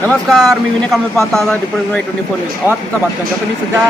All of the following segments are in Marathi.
नमस्कार मी विनय कांबळे पाहता आता वाय ट्वेंटी फोर न्यूज आवाज तुमचा बातम्यांचा तर मी सध्या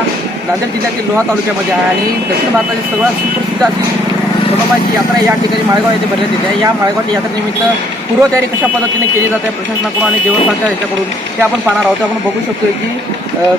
नांदेड जिल्ह्यातील लोहा तालुक्यामध्ये आहे आणि दक्षिण भारताची सगळ्यात सुप्रसिद्ध अशी सोनोबाची यात्रा या ठिकाणी माळेगाव येथे भरण्यात येते. आहे या माळेगावच्या यात्रेनिमित्त पूर्वतयारी कशा पद्धतीने केली जाते प्रशासनाकडून आणि देवस्थानच्या याच्याकडून ते आपण पाहणार आहोत. आपण बघू शकतो की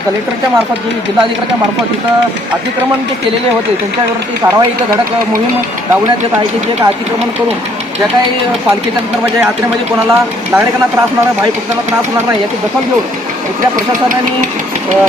कलेक्टरच्या मार्फत जी जिल्हाधिकाऱ्याच्या मार्फत इथं अतिक्रमण जे केलेले होते त्यांच्यावरती कारवाई इथं धडक मोहीम राबवण्यात येत आहे. की जे काय अतिक्रमण करून ज्या काही पालखीच्या नंतर म्हणजे यात्रेमध्ये कोणाला नागरिकांना त्रास होणार नाही भाई भक्तांना त्रास होणार नाही याची दखल घेऊन इथल्या प्रशासनाने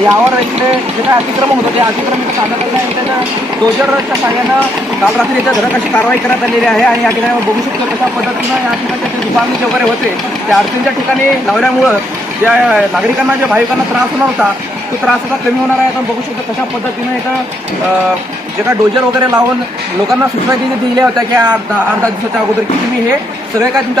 यावर इकडे जे काय अतिक्रमण होतं ते अतिक्रम इथं आलं. आहे त्याच्या डोजरच्या साह्यानं काल रात्री इथं धडक अशी कारवाई करण्यात आलेली आहे आणि या ठिकाणी बघू शकतो कशा पद्धतीनं या ठिकाणचे जे जे वगैरे होते त्या अडचणीच्या ठिकाणी लावल्यामुळं ज्या नागरिकांना ज्या भाविकांना त्रास होणार होता तो त्रास आता कमी होणार आहे. आपण बघू शकतो कशा पद्धतीनं इथं जे काय डोजर वगैरे लावून लोकांना सूचना दिल्या होत्या की आठ दहा आठ दहा दिवसाच्या अगोदर की तुम्ही हे सगळे काय तुमचं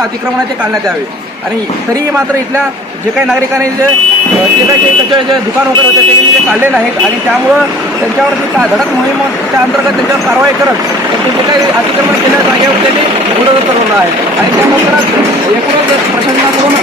अतिक्रमण आहे ते काढण्यात यावे. आणि तरीही मात्र इथल्या जे काही नागरिकांनी जे जे काही त्याचे जे दुकान वगैरे होते ते त्यांनी ते काढले नाहीत. आणि त्यामुळं त्यांच्यावर जी का धडक मोहीम त्या अंतर्गत त्यांच्यावर कारवाई करत त्यांचे जे काही अतिक्रमण केल्या जागेवर त्यांनी पुढं करवलं आहे. आणि त्यानंतर एकूणच प्रशासनाकडून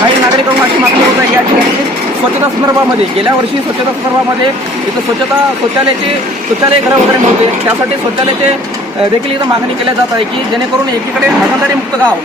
काही नागरिक अशी मागणी होत आहे की या ठिकाणी स्वच्छता संदर्भामध्ये गेल्या वर्षी स्वच्छता संदर्भामध्ये इथं स्वच्छता शौचालयाचे शौचालय घरं वगैरे नव्हते. त्यासाठी शौचालयाचे देखील इथं मागणी केल्या जात आहे की जेणेकरून एकीकडे हागणदारी मुक्त गाव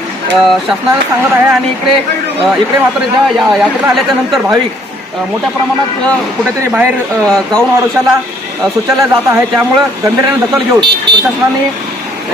शासनाला सांगत आहे आणि इकडे इकडे मात्र ज्या या यात्रा आल्याच्यानंतर भाविक मोठ्या प्रमाणात कुठेतरी बाहेर जाऊन आडोशाला शौचालय जात आहे. त्यामुळं गंभीर्याने दखल घेऊन प्रशासनाने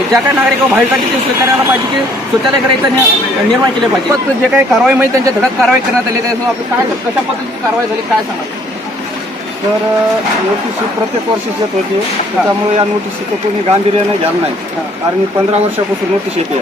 ज्या काही नागरिक भाविकांची ते स्वीकारायला पाहिजे की शौचालय करायचं निर्माण केले पाहिजे? फक्त जे काही कारवाईमध्ये त्यांच्या धडक कारवाई करण्यात आली त्याच्यावर आपण काय कशा पद्धतीची कारवाई झाली काय सांगा तर नोटीस ही प्रत्येक वर्षीच येत होती. त्याच्यामुळे या नोटीसीचं कोणी गांभीर्याने घ्याल नाही. कारण पंधरा वर्षापासून नोटीस येते.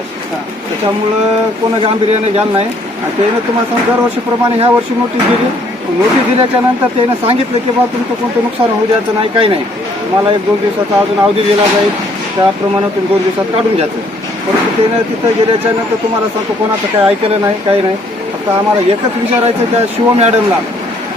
त्याच्यामुळं कोणी गांभीर्याने घ्याल नाही. आणि त्याने तुम्हाला सांग दरवर्षीप्रमाणे ह्या वर्षी नोटीस दिली. नोटीस दिल्याच्या नंतर त्याने सांगितलं की बा तुमचं कोणतं नुकसान होऊ द्यायचं नाही काही नाही. तुम्हाला एक दोन दिवसाचा अजून अवधी दिला जाईल. त्याप्रमाणे तुम्ही दोन दिवसात काढून घ्यायचं. परंतु त्याने तिथं गेल्याच्यानंतर तुम्हाला सांगतो कोणाचं काही ऐकलं नाही काही नाही. फक्त आम्हाला एकच विचारायचं त्या शिव मॅडमला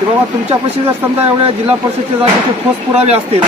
की बाबा तुमच्यापाशी जर समजा एवढ्या जिल्हा परिषदच्या जागेचे ठोस पुरावे असतील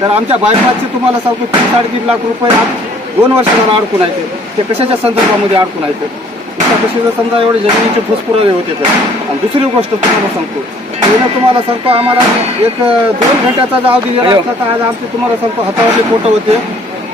तर आमच्या बायपासचे तुम्हाला सांगतो तीन साडेतीन लाख रुपये आज दोन वर्ष झालं अडकून आहे ते. कशाच्या संदर्भामध्ये अडकून आहे ते तुमच्यापाशी जर समजा एवढे जमिनीचे ठोस पुरावे होते तर. आणि दुसरी गोष्ट तुम्हाला सांगतो पहिलं तुम्हाला सांगतो आम्हाला एक दोन घंट्याचा जर अवधी दिला असता तर आज आमचे तुम्हाला सांगतो हातावरले फोटो होते.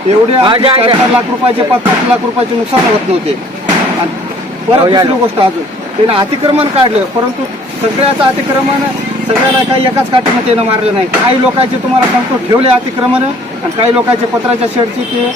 एवढे आमचे जा, चार जा. चार लाख रुपयाचे पाच पाच लाख रुपयाचे नुकसान होत नव्हते आणि हो, परत या, दुसरी. गोष्ट अजून त्याने अतिक्रमण काढलं परंतु सगळ्याचं अतिक्रमण सगळ्याला काही एकाच काठीनं त्यानं मारलं नाही काही लोकांचे तुम्हाला सांगतो ठेवले अतिक्रमण आणि काही लोकांचे पत्राच्या शेडची ते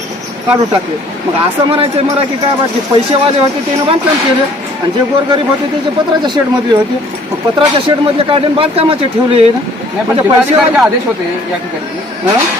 काढून टाकले मग असं म्हणायचं मला की काय बा जे पैसेवाले होते त्यानं बांधकाम केलं आणि जे गोरगरीब होते ते जे पत्राच्या शेडमधले होते मग पत्राच्या शेडमधले काढले आणि बांधकामाचे ठेवले. ना नाही पण म्हणजे जिल्हाधिकाऱ्याचे पैसे आदेश होते या ठिकाणी.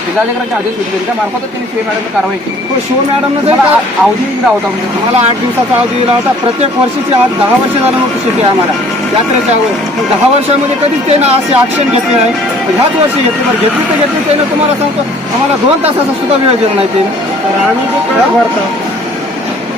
जिल्हाधिकाऱ्याचे आदेश होते त्यांच्या मार्फतच त्यांनी शिव मॅडमने कारवाई केली. तो शिव मॅडमनं जर तुम्हाला का- आ- अवधी दिला होता म्हणजे? आम्हाला आठ दिवसाचा अवधी दिला होता. प्रत्येक वर्षीची आज दहा वर्ष झालं नोटीस येते आम्हाला. यात्रेच्या पण दहा वर्षामध्ये कधीच त्यानं असे ॲक्शन घेतले नाही. पण ह्याच वर्षी घेतली. बरं घेतली तर घेतली त्यानं तुम्हाला सांगतो आम्हाला दोन तासाचा सुद्धा वेळ दिला नाही त्यानं. तर आम्ही जे काय भरतो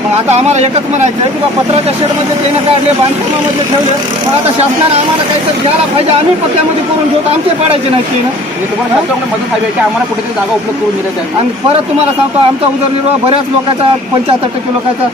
मग आता आम्हाला एकच म्हणायचं आहे की बा पत्राच्या शेडमध्ये त्याने काढले बांधकामामध्ये ठेवले. पण आता शासनाने आम्हाला काहीतरी घ्यायला पाहिजे. आम्ही पक्क्यामध्ये करून घेऊ तर आमचे पाडायचे नाही त्यानं म्हणजे तुम्हाला शासनाकडून मदत हवी आहे की आम्हाला कुठेतरी जागा उपलब्ध करून दिल्या जाईल? आणि परत तुम्हाला सांगतो आमचा उदरनिर्वाह बऱ्याच लोकांचा पंच्याहत्तर टक्के लोकांचा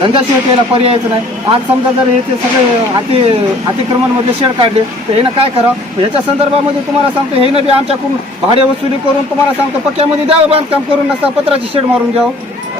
धंद्याशिवाय त्याला पर्यायच नाही. आज समजा जर हे ते सगळे अति अतिक्रमणमधले शेड काढले तर ह्यानं काय करावं? ह्याच्या संदर्भामध्ये तुम्हाला सांगतो हे बी आमच्याकडून भाडे वसुली करून तुम्हाला सांगतो पक्क्यामध्ये द्यावं बांधकाम करून नसता पत्राची शेड मारून घ्यावं.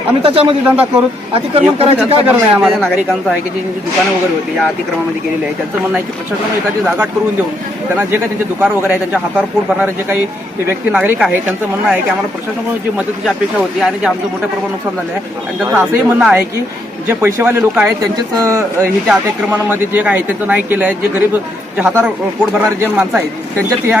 आम्ही त्याच्यामध्ये धंदा करू अतिक्रमण करायची काय गरज नाही आम्हाला. नागरिकांचं आहे की जी दुकानं वगैरे होती या अतिक्रमणामध्ये गेलेली आहे. त्यांचं म्हणणं आहे की प्रशासनाने एखादी जागा ठरवून देऊन त्यांना जे काही त्यांचे दुकान वगैरे आहे त्यांच्या हातावर पोट भरणारे जे काही व्यक्ती नागरिक आहे त्यांचं म्हणणं आहे की आम्हाला प्रशासनाकडून जी मदतीची अपेक्षा होती आणि जे आमचं मोठ्या प्रमाणात नुकसान झालं आहे आणि त्यांचं असंही म्हणणं आहे की जे पैसेवाले लोक आहेत त्यांचेच हे जे अतिक्रमणामध्ये जे काही आहे त्यांचं नाही केलं आहे. जे गरीब जे हातावर पोट भरणारे जे माणसं आहेत त्यांच्याच या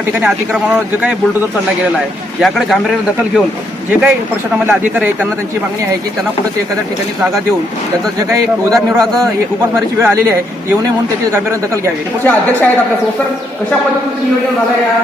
ठिकाणी अतिक्रमणावर जे काही बुलडोजर चढला गेलेला आहे याकडे गांभीर्याने दखल घेऊन जे काही प्रशासनामध्ये अधिकारी आहेत त्यांना त्यांची मागणी आहे की त्यांना कुठंच एखाद्या ठिकाणी जागा देऊन त्यांचं जे काही उदरनिर्वाहाचं हे उपासमारीची वेळ आलेली आहे येऊ नये म्हणून त्याची गांभीर्याने दखल घ्यावी. अध्यक्ष आहेत आपल्यासोबत सर कशा पद्धतीचं नियोजन झालं या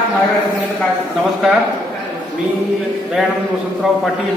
नमस्कार. मी दयानंद वसंतराव पाटील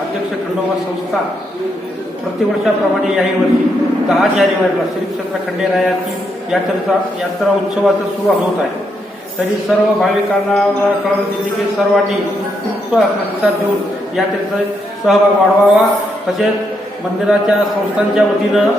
अध्यक्ष खंडोबा संस्था. प्रतिवर्षाप्रमाणे याही वर्षी दहा जानेवारीला श्री क्षेत्र खंडेरायाची यात्रेचा यात्रा उत्सवाचा सुरुवात होत आहे. तरी सर्व भाविकांना कळवून दिली की सर्वांनी उत्कृष्ट प्रतिसाद देऊन यात्रेचा सहभाग वाढवावा. तसेच मंदिराच्या संस्थांच्या वतीनं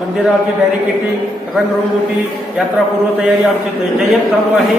मंदिराची बॅरिकेटिंग रंगरंगोटी यात्रा पूर्वतयारी आमची जय्यत चालू आहे.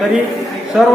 तरी सर्व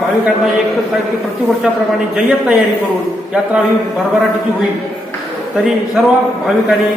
भाविकांना एकच आहे की प्रतिवर्षाप्रमाणे जय्यत तयारी करून यात्रा ही भरभराटीची होईल. तरी सर्व भाविकांनी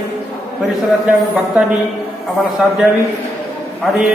परिसरातल्या भक्तांनी आम्हाला साथ द्यावी आणि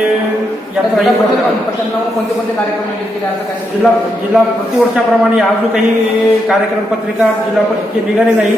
यात्रा ही भरभराट प्रशासनावर कोणते कोणते कार्यक्रम जिल्हा जिल्हा प्रतिवर्षाप्रमाणे अजून काही कार्यक्रम पत्रिका जिल्हा परिषदचे निघाले नाही.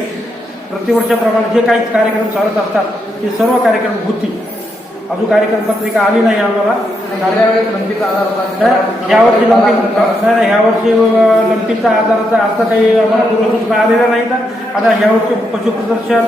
प्रतिवर्षाप्रमाणे जे काही कार्यक्रम चालत असतात ते सर्व कार्यक्रम होतील. अजून कार्यक्रम पत्रिका आली नाही आम्हाला. नाही, यावर्षी लंपी नाही नाही, यावर्षी लंपीचा आजाराचा आता काही आम्हाला पूर्वसूचना आलेल्या नाहीत. आता यावर्षी पशुप्रदर्शन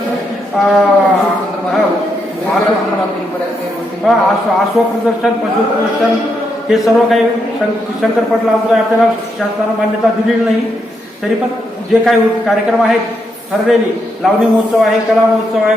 आश्वप्रदर्शन पशुप्रदर्शन हे सर्व काही शं- शंकरपटला अजून काही आपल्याला शासनानं मान्यता दिलेली नाही. तरी पण जे काही कार्यक्रम आहेत ठरलेली लावणी महोत्सव आहे कला महोत्सव आहे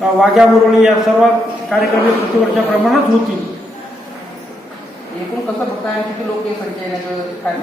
वाघ्या मुरळी या सर्व कार्यक्रम हे प्रतिवर्षाप्रमाणेच होतील. एकूण कसं आणि किती लोक संख्या येण्याचं काय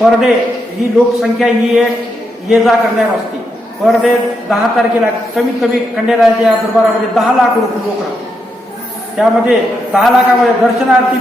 पर डे ही लोकसंख्या ही एक ये जा करण्यावर असते पर डे दहा तारखेला कमीत कमी खंडेरायाच्या दरबारामध्ये दहा लाख लोक लोक राहतात. त्यामध्ये दहा लाखामध्ये दर्शनार्थी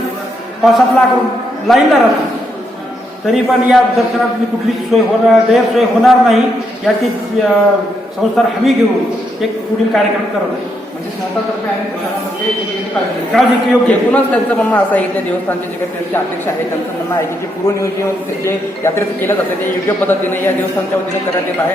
पाच सात लाख लाईनला राहतील तरी पण या दर्शनार्थी कुठलीच सोय होणार गैरसोय होणार नाही याची अं, संस्थान हमी घेऊन एक पुढील कार्यक्रम करत आहे. म्हणजे काळजी. योग्य. एकूणच त्यांचं म्हणणं असं आहे इथल्या देवस्थानचे जे काही त्यांचे अध्यक्ष आहेत त्यांचं म्हणणं आहे की जे पूर्वनियोजन जे यात्रेचं केलं जातं ते योग्य पद्धतीने या देवस्थानच्या वतीने करण्यात येत आहे.